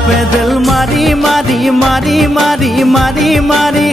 মারি মারি মারি মারি মারি মারি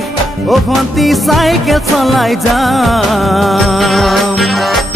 ও ভন্তি সাইকেল চলাই যাম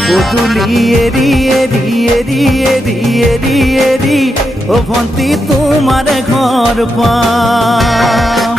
পুতুলি এরি এরি এরি এরি এরি এরি ও ভন্তি তোমার ঘর পাম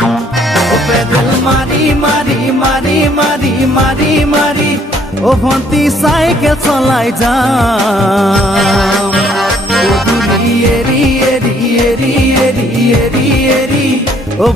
ও পেদল মারি মারি মারি মারি মারি মারি ও ভন্তি সাইকেল চলাই যাম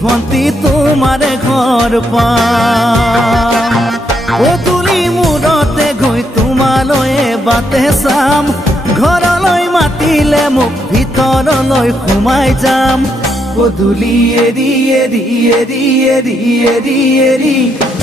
ভন্তি তোমার ঘর পাম ও তুলি মূৰতে গৈ তোমালৈয়ে বাটে চাম ঘৰলৈ মাতিলে মোক ভিতৰলৈ সোমাই যাম। পদূলি এৰি এৰি এৰি এৰি এৰি এৰি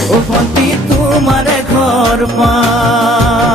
ও ভন্তি তোমাৰ ঘৰ পাম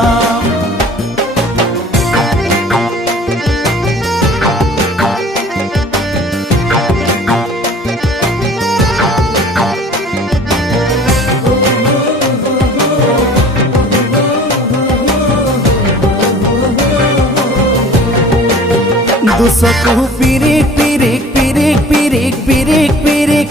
দুচকু পিৰিক পিৰিক পিৰিক পিৰিক পিৰিক পিৰিক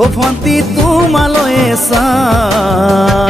ও ভন্তি, তোমালৈয়ে চাম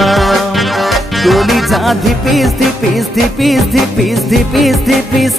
গলি যা ধিপিস ধিপিস ধিপিস ধিপিস ধিপিস ধিপিস,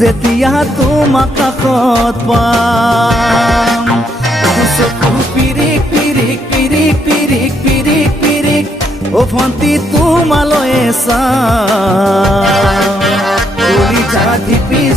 যেতিয়া তোমাক কাষত পাম। দুচকু পিৰিক পিৰিক পিৰিক পিৰিক পিৰিক পিৰিক ও ভন্তি, তোমালৈয়ে চাম গলি যা ধিপিস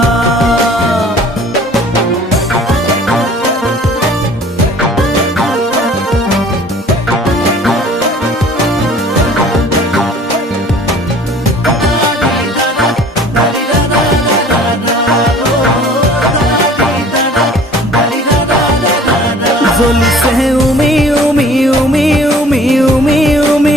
জ্বলিছে উমি উমি উমি উমি উমি উমি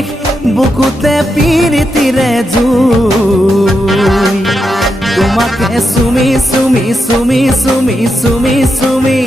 বুকুতে পিৰিতিৰে জুই তোমাকে চুমি চুমি চুমি চুমি চুমি চুমি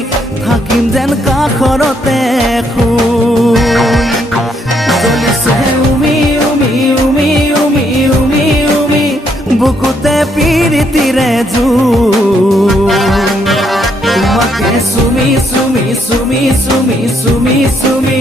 থাকিম যেন কাষৰতে শুই জ্বলিছে উমি উমি উমি উমি উমি উমি বুকুতে পিৰিতিৰে জুই তোমাকে চুমি চুমি চুমি চুমি চুমি চুমি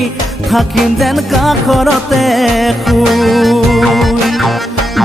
থাকিম যেন কাষৰতে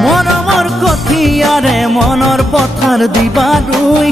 মৰমৰ কঠিয়াৰে মনৰ পথাৰ দিবা ৰুই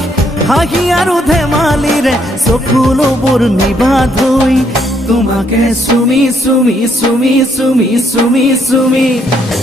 হাঁহি আৰু ধেমালিৰে চকুলোবোৰ নিবা ধুই তোমাকে চুমি চুমি চুমি চুমি চুমি চুমি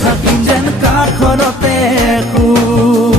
থাকিম যেন কাষৰতে শুই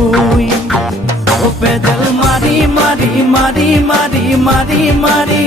মারি মারি মারি মারি,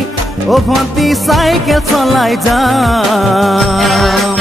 ও ভন্তি সাইকেল চলাই যাম।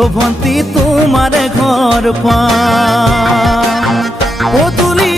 ও ভন্তি তোমার ঘর পাম। ও তুলি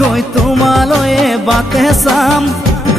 গৈ তোমালৈয়ে বাটে চাম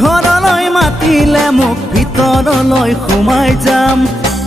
ঘৰলৈ মাতিলে মোক ভিতৰলৈ সোমাই যাম।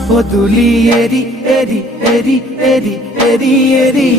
পদুলি এৰি এৰি এৰি এৰি এৰি এৰি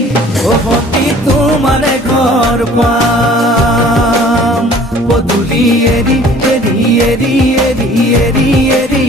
ও ভন্তি তোমাৰ ঘৰ পাম। পদুলি এৰি এৰি এৰি এৰি এৰি এৰি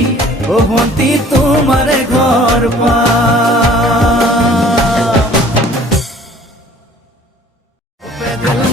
ও ভন্তি তোমাৰ ঘৰ পাম।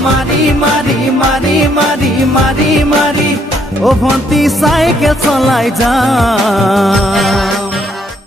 মারি মারি মারি মারি মারি মারি, ও ভন্তি সাইকেল চলাই যাম।